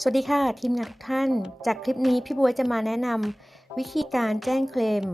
สวัสดีค่ะ ทีมงานทุกท่าน จากคลิปนี้พี่บัวจะมาแนะนำวิธีการแจ้งเคลม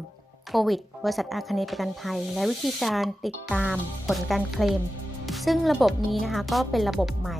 โควิด บริษัทอาคเนประกันภัย และวิธีการติดตามผลการเคลม ซึ่งระบบนี้นะคะก็เป็นระบบใหม่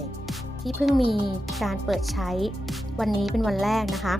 ที่เพิ่งมีการเปิดใช้วันนี้เป็นวันแรกนะคะ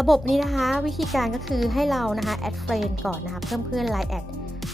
ระบบนี้นะคะ วิธีการก็คือให้เรานะคะแอดเฟรนก่อนนะคะเพิ่มเพื่อน Line แอด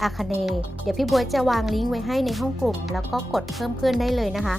อาคเนเดี๋ยวพี่บัวยจะวางลิงก์ไว้ให้ในห้องกลุ่ม แล้วก็กดเพิ่มเพื่อนได้เลยนะคะ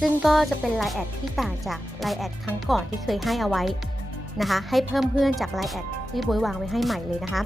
ซึ่งก็จะเป็น Line แอดที่ต่างจาก Line แอดครั้งก่อนที่เคยให้เอาไว้นะคะ ให้เพิ่มเพื่อนจาก Line แอดที่บวยวางไว้ให้ใหม่เลยนะคะ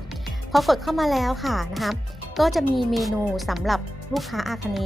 พอกดเข้ามาแล้วค่ะนะคะ ก็จะมีเมนูสำหรับลูกค้าอาคเน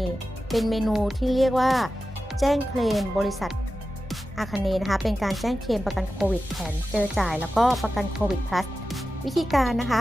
เป็นเมนูที่เรียกว่า แจ้งเคลมบริษัทอาคเนนะคะ เป็นการแจ้งเคลมประกันโควิดแผนเจอจ่าย แล้วก็ประกันโควิด plus วิธีการนะคะ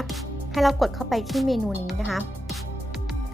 ให้เรากดเข้าไปที่เมนูนี้นะคะ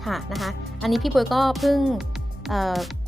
ค่ะนะคะ อันนี้พี่บวยก็เพิ่งเ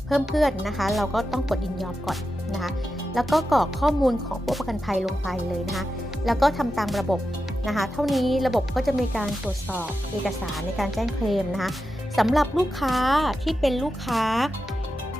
เพิ่มเพื่อนนะคะ เราก็ต้องกดยินยอมก่อนนะคะ แล้วก็กรอกข้อมูลของผู้ประกันภัยลงไปเลยนะคะ แล้วก็ทำตามระบบนะคะ เท่านี้ระบบก็จะมีการตรวจสอบเอกสารในการแจ้งเคลมนะคะสำหรับลูกค้าที่เป็นลูกค้า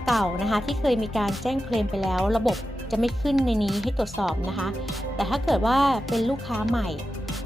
เก่านะคะ ที่เคยมีการแจ้งเคลมไปแล้ว ระบบจะไม่ขึ้นในนี้ให้ตรวจสอบนะคะ แต่ถ้าเกิดว่าเป็นลูกค้าใหม่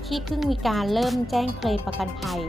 ที่เพิ่งมีการเริ่มแจ้งเคลมประกันภัย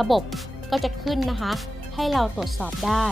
ระบบก็จะขึ้นนะคะ ให้เราตรวจสอบได้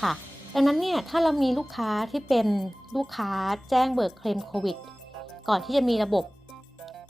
ค่ะ ดังนั้นเนี่ยถ้าเรามีลูกค้าที่เป็นลูกค้าแจ้งเบิกเคลมโควิด ก่อนที่จะมีระบบ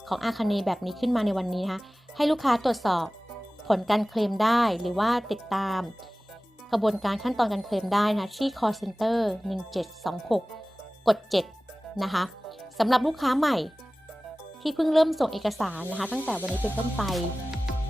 ของอาคาเนแบบนี้ขึ้นมาในวันนี้นะคะให้ลูกค้าตรวจสอบผลการเคลมได้หรือว่าติดตามกระบวนการขั้นตอนการเคลมได้นะคะที่ call center 1726 กด 7 นะคะสำหรับลูกค้าใหม่ที่เพิ่งเริ่มส่งเอกสารนะคะ ตั้งแต่วันนี้เป็นต้นไป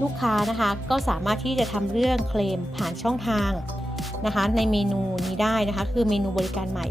ลูกค้านะคะก็สามารถที่จะทำเรื่องเคลมผ่านช่องทางนะคะ ในเมนูนี้ได้นะคะ คือเมนูบริการใหม่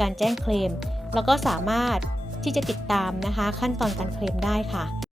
การแจ้งเคลม แล้วก็สามารถที่จะติดตามนะคะ ขั้นตอนการเคลมได้ค่ะ